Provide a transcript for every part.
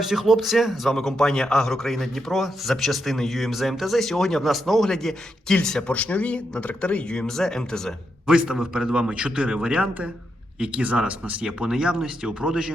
Всі хлопці, з вами компанія Агрокраїна Дніпро, запчастини UMZ МТЗ. Сьогодні в нас на огляді кільця поршньові на трактори UMZ МТЗ. Виставив перед вами чотири варіанти, які зараз у нас є по наявності у продажі.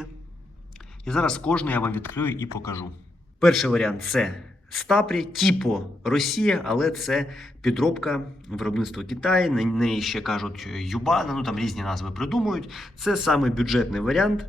І зараз кожний я вам відкрию і покажу. Перший варіант це Стапрі, Тіпо Росія, але це підробка виробництва Китаю. На неї ще кажуть Юбана, ну там різні назви придумують. Це саме бюджетний варіант.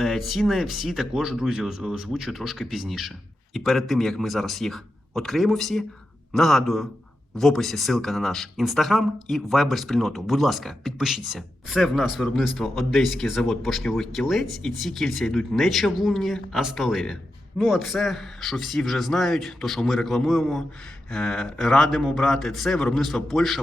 Е, Ціни всі також, друзі, озвучу трошки пізніше. І перед тим як ми зараз їх відкриємо всі, нагадую. В описі ссылка на наш інстаграм і вайбер спільноту. Будь ласка, підпишіться. Це в нас виробництво Одеський завод поршньових кілець, і ці кільця йдуть не чавунні, а сталеві. Ну, а це, що всі вже знають, то що ми рекламуємо, е, радимо брати, це виробництво Польща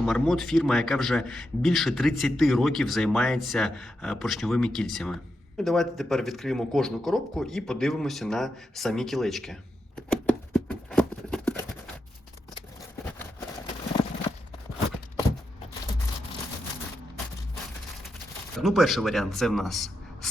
Мармот, фірма, яка вже більше 30 років займається е, поршньовими кільцями. Ну, Давайте тепер відкриємо кожну коробку і подивимося на самі кілечки. Ну, перший варіант це в нас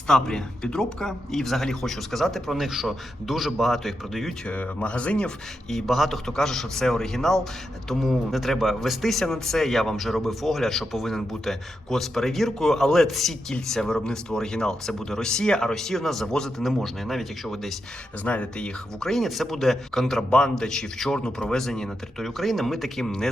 Стапрі підробка. І взагалі хочу сказати про них, що дуже багато їх продають е, магазинів, і багато хто каже, що це оригінал, тому не треба вестися на це. Я вам вже робив огляд, що повинен бути код з перевіркою. Але ці кільця виробництва оригінал це буде Росія, а Росію в нас завозити не можна. І навіть якщо ви десь знайдете їх в Україні, це буде контрабанда чи в чорну провезені на територію України. Ми таким не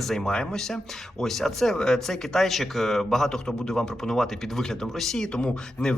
займаємося. Ось, а це е, цей китайчик. е, Багато хто буде вам пропонувати під виглядом Росії, тому не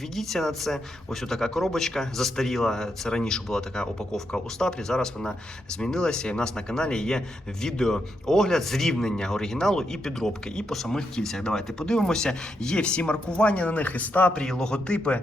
в- на це. Ось така коробочка застаріла. Це раніше була така упаковка у стапрі. Зараз вона змінилася. І в нас на каналі є відео огляд зрівнення оригіналу і підробки. І по самих кільцях. Давайте подивимося. Є всі маркування на них, і стапрі, і логотипи.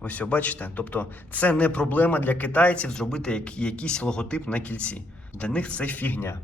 Ось, бачите, тобто це не проблема для китайців зробити як- якийсь логотип на кільці. Для них це фігня.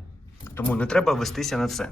Тому не треба вестися на це.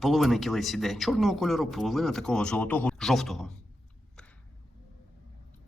Половина кілець іде чорного кольору, половина такого золотого жовтого.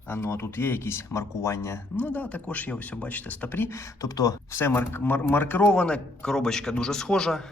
А ну, а тут є якісь маркування. Ну да, також є, ось бачите, стапрі. Тобто все марк- мар- маркероване, коробочка дуже схожа.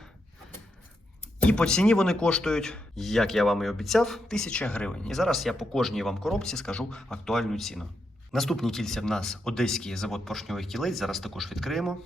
І по ціні вони коштують, як я вам і обіцяв, 1000 гривень. І зараз я по кожній вам коробці скажу актуальну ціну. Наступні кільця в нас Одеський завод поршньових кілець. Зараз також відкриємо.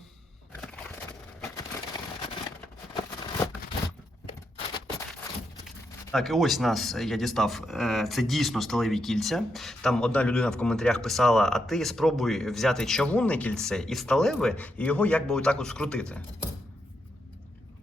Так, і ось нас е, я дістав. е, Це дійсно сталеві кільця. Там одна людина в коментарях писала: а ти спробуй взяти чавунне кільце і сталеве, і його якби отак от скрутити.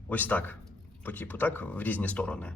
Ось так. По типу, так, в різні сторони.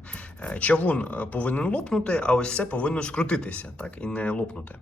Е, Чавун е, повинен лопнути, а ось це повинно скрутитися, так, і не лопнути,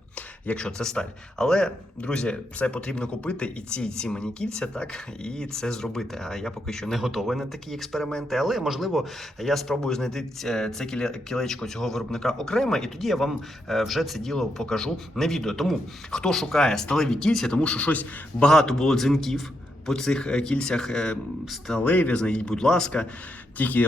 якщо це сталь. Але, друзі, це потрібно купити і ці, і ці мені кільця, так, і це зробити. А я поки що не готовий на такі експерименти, але можливо я спробую знайти це це кілечко цього виробника окремо, і тоді я вам е, вже це діло покажу на відео. Тому хто шукає сталеві кільця, тому що щось багато було дзвінків по цих е, кільцях е, сталеві, знайдіть, будь ласка, тільки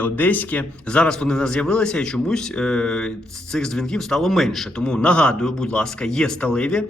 одеські. Зараз вони в з'явилися і чомусь е, цих дзвінків стало менше. Тому нагадую, будь ласка, є сталеві.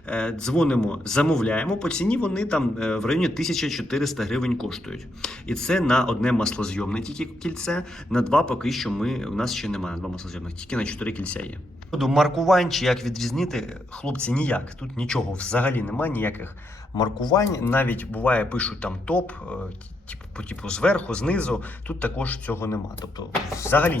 Дзвонимо, замовляємо. По ціні вони там в районі 1400 гривень коштують. І це на одне маслозйомне тільки кільце. На два поки що ми у нас ще немає на два маслозйомних, тільки на чотири кільця є. До маркувань чи як відрізнити, хлопці, ніяк. Тут нічого взагалі немає, ніяких маркувань. Навіть буває, пишуть там топ, е, по типу зверху, знизу. Тут також цього нема. Тобто, взагалі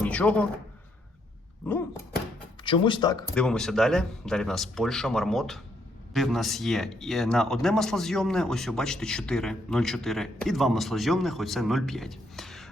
нічого. Ну, чомусь так. Дивимося далі. Далі в нас Польща, Мармот. В нас є на одне маслозйомне, ось ви бачите 4, 0,4, і два маслозйомних, ось це 0,5.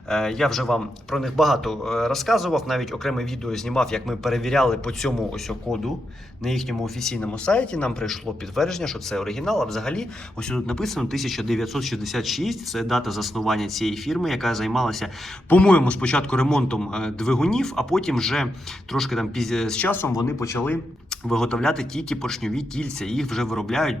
Е, Я вже вам про них багато е, розказував, навіть окреме відео знімав, як ми перевіряли по цьому ось коду на їхньому офіційному сайті. Нам прийшло підтвердження, що це оригінал. А взагалі, ось тут написано 1966. Це дата заснування цієї фірми, яка займалася, по-моєму, спочатку ремонтом е, двигунів, а потім вже трошки там пізніше з часом вони почали. Виготовляти тільки поршньові кільця, їх вже виробляють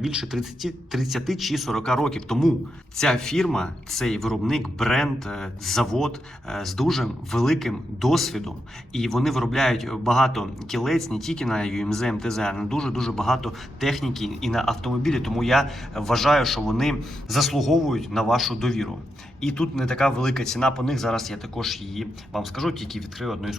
більше 30, 30 чи 40 років. Тому ця фірма, цей виробник, бренд, е, завод е, з дуже великим досвідом. І вони виробляють багато кілець не тільки на UMZ, МТЗ, а на дуже дуже багато техніки і на автомобілі. Тому я вважаю, що вони заслуговують на вашу довіру. І тут не така велика ціна по них. Зараз я також її вам скажу, тільки відкрию одну із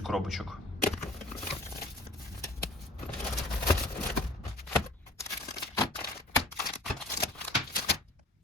коробочок.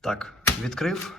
Так, відкрив.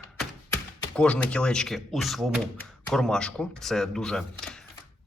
Кожне кілечки у своєму кормашку. Це дуже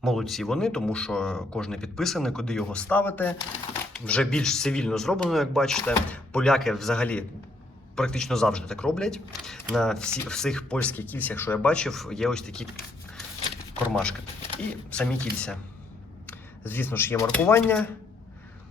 молодці вони, тому що кожне підписане, куди його ставити. Вже більш цивільно зроблено, як бачите. Поляки взагалі практично завжди так роблять. На всі, всіх польських кільцях, що я бачив, є ось такі кормашки. І самі кільця. Звісно ж, є маркування.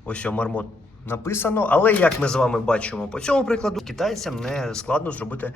Ось о, мармот написано. Але як ми з вами бачимо по цьому прикладу, китайцям не складно зробити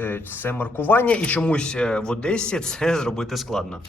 е, це маркування, і чомусь е, в Одесі це зробити складно.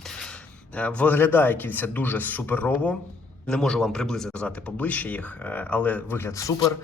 Е, Виглядає кільця дуже суперово. Не можу вам приблизно сказати поближче їх, але вигляд супер.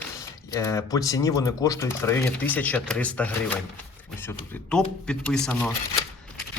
По ціні вони коштують в районі 1300 гривень. Ось тут і топ підписано,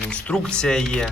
інструкція є,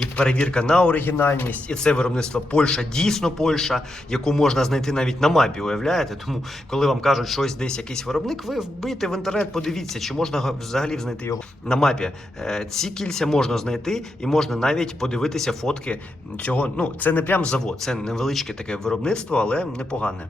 і перевірка на оригінальність. І це виробництво Польща, дійсно Польща, яку можна знайти навіть на мапі, уявляєте? Тому, коли вам кажуть, що ось десь якийсь виробник, ви вбийте в інтернет, подивіться, чи можна взагалі знайти його на мапі. Е, Ці кільця можна знайти, і можна навіть подивитися фотки цього. Ну, це не прям завод, це невеличке таке виробництво, але непогане.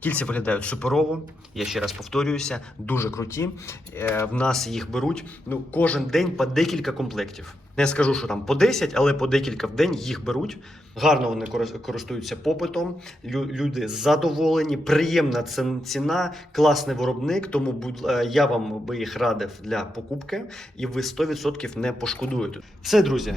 Кільця виглядають суперово, я ще раз повторююся, дуже круті. Е, в нас їх беруть ну, кожен день по декілька комплектів. Не скажу, що там по 10, але по декілька в день їх беруть. Гарно вони користуються попитом. Лю- люди задоволені, приємна ціна, класний виробник. Тому е, я вам би їх радив для покупки, і ви 100% не пошкодуєте. Все, друзі,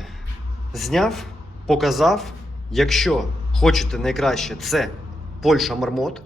зняв, показав. Якщо хочете найкраще, це Польща Мармот.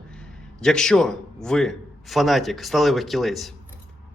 Якщо ви фанатик сталевих кілець,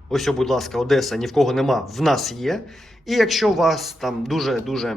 ось, будь ласка, Одеса, ні в кого нема, в нас є. І якщо у вас там дуже-дуже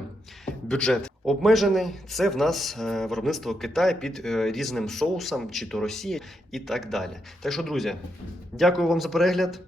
бюджет обмежений, це в нас е, виробництво Китаю під е, різним соусом, чи то Росії і так далі. Так що, друзі, дякую вам за перегляд.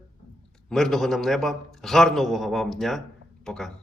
Мирного нам неба, гарного вам дня. Пока.